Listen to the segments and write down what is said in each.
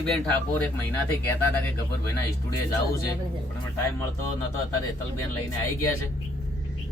બેન ઠાકોર એક મહિનાથી કહેતા હતા કે ગબ્બરભાઈના સ્ટુડિયો જવું છે. પણ એમાં ટાઈમ મળતો નતો. અત્યારે હેતલબેન લઈને આવી ગયા છે.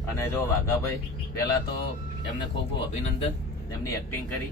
અને જો વાઘાભાઈ પહેલાં તો એમને ખૂબ ખૂબ અભિનંદન. એમની એક્ટિંગ કરી.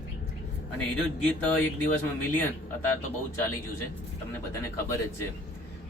અને એનું જ ગીત એક દિવસમાં મિલિયન અત્યારે તો બહુ ચાલી ગયું છે. તમને બધાને ખબર જ છે.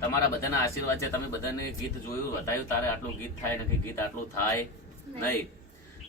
તમારા બધાના આશીર્વાદ છે. તમે બધાને ગીત જોયું બતાવ્યું તારે આટલું ગીત થાય નથી ગીત આટલું થાય. નહીં.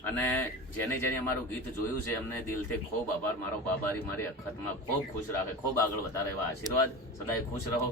અને જેને જેને અમારું ગીત જોયું છે એમને દિલથી ખૂબ આભાર. મારો બાબારી મારી અખતમાં ખૂબ ખુશ રાખે ખૂબ આગળ વધારે એવા આશીર્વાદ. સદાય ખુશ રહો.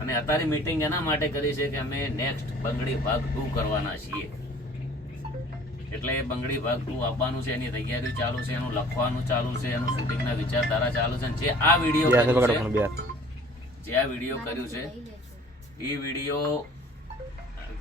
અને અત્યારે મીટિંગ એના માટે કરી છે કે અમે નેક્સ્ટ બંગડી ભાગ ટુ કરવાના છીએ. એટલે બંગડી ભાગ ટુ આપવાનું છે એની તૈયારી ચાલુ છે એનું લખવાનું ચાલુ છે એનું શૂટિંગના વિચારધારા ચાલુ છે. જે આ વીડિયો જે આ વીડિયો કર્યું છે એ વીડિયો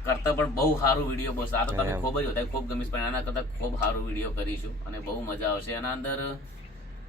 કરતા પણ બહુ સારું વીડિયો બસ. આ તો તમે ખૂબ જ વધારે ખૂબ ગમીશ પણ આના કરતાં ખૂબ સારું વીડિયો કરીશું અને બહુ મજા આવશે. એના અંદર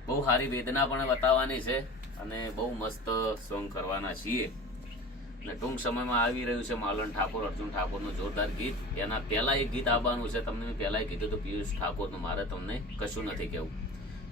બહુ સારી વેદના પણ બતાવવાની છે અને બહુ મસ્ત સોંગ કરવાના છીએ. અને ટૂંક સમયમાં આવી રહ્યું છે માલન ઠાકોર અર્જુન ઠાકોરનું જોરદાર ગીત. એના પહેલાં એક ગીત આવવાનું છે તમને મેં પહેલાં કીધું હતું પિયુષ ઠાકોરનું મારે તમને કશું નથી કહેવું.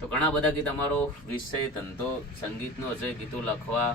તો ઘણા બધા ગીત અમારો વિષય ધંધો સંગીતનો છે ગીતો લખવા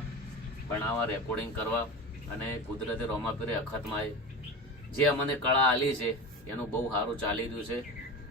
ભણાવવા રેકોર્ડિંગ કરવા અને કુદરતે રોમાપીરે અખતમાં જે અમને કળા આલી છે, એનું બહુ સારું ચાલી રહ્યું છે.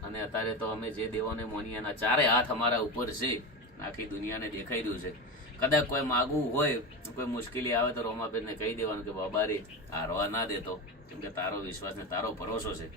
અને અત્યારે તો અમે જે દેવોને મોની એના ચારે હાથ અમારા ઉપર છે. આખી દુનિયાને દેખાઈ રહ્યું છે. કદાચ કોઈ માગવું હોય, કોઈ મુશ્કેલી આવે તો રોમાબેનને કહી દેવાનું કે બાબારી હારવા ના દેતો. કેમ કે તારો વિશ્વાસ ને તારો ભરોસો છે.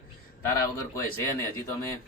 તારા વગર કોઈ છે ને હજી તો અમે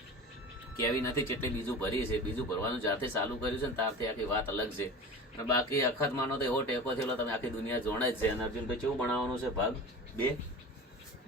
કેવી નથી કેટલી બીજું ભરી છે બીજું ભરવાનું જાતે ચાલુ કર્યું છે ને તારથી આખી વાત અલગ છે. અને બાકી અખત માનો તો એવો ટેકો થયેલો, તમે આખી દુનિયા જોણે જ છે. અને અર્જુનભાઈ, કેવું બનાવવાનું છે? ભાગ બે?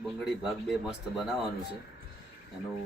બંગડી ભાગ બે મસ્ત બનાવવાનું છે. એનું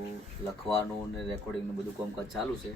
લખવાનું ને રેકોર્ડિંગનું બધું કામકાજ ચાલુ છે.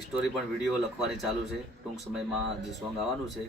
સ્ટોરી પણ વીડિયો લખવાની ચાલુ છે. ટૂંક સમયમાં જે સોંગ આવવાનું છે,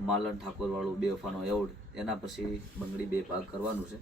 માલન ઠાકોરવાળું બે વફાનો એવોર્ડ એના પછી બંગડી બે ભાગ કરવાનું છે.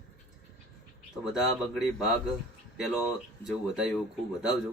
તો બધા બંગડી ભાગ પહેલો જેવું વધાય એવું ખૂબ વધાવજો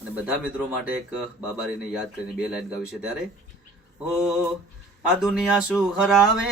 અને બધા મિત્રો માટે એક બાબારીને યાદ કરીને બે લાઈન ગાવી છે ત્યારે ઓ આ દુનિયા શું હરાવે?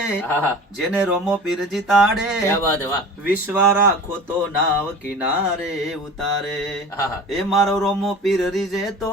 જેને રોમો પીરજી તાડે? વિશ્વારા વાત હે, વાહ. વિશ્વા રાખો તો નાવ કિનારે ઉતારે. એ મારો રોમો પીર રીજે તો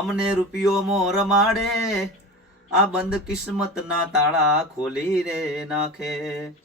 અમને રૂપિયો મો રમાડે. આ બંધ કિસ્મત ના તાળા ખોલી રે નાખે.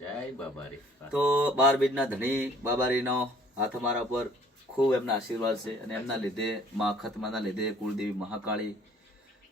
જય બાબારી. તો બાર બીજના ધણી બાબારીનો હાથ અમારા પર ખૂબ એમના આશીર્વાદ છે અને એમના લીધે મા ખતમાના લીધે કુળદેવી મહાકાળી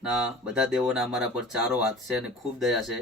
ના બધા દેવોના અમારા પર ચારો હાથ છે અને ખૂબ દયા છે.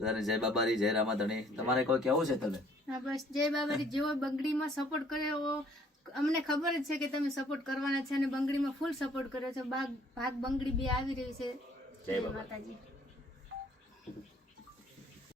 બધાને જય બાબારી જય રામા ધણી તમારે કોઈ કેવું છે તમે હા બસ જય બાબારી. જેવો બંગડીમાં સપોર્ટ કર્યો અમને ખબર જ છે કે તમે સપોર્ટ કરવાના છે અને બંગડીમાં ફૂલ સપોર્ટ કર્યો છે. ભાગ ભાગ બંગડી બી આવી રહી છે. જય માતાજી.